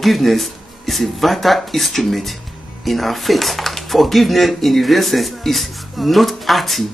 Forgiveness is a vital instrument in our faith. Forgiveness, in the real sense, is not acting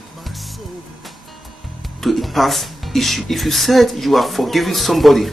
to a past issue. If you said you are forgiving somebody,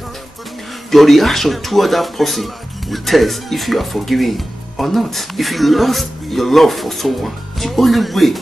your reaction toward that person will test if you are forgiving or not. If you lost your love for someone, the only way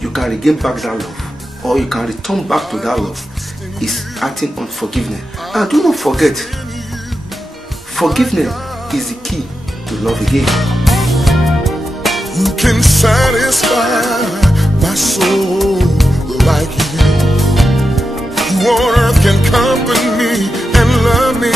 you can regain back that love or you can return back to that love is acting on forgiveness. And do not forget, forgiveness is the key to love again. Who can satisfy my soul like you? Who on earth can comfort me and love me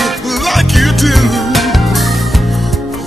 like you do?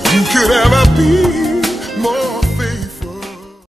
Who could ever be?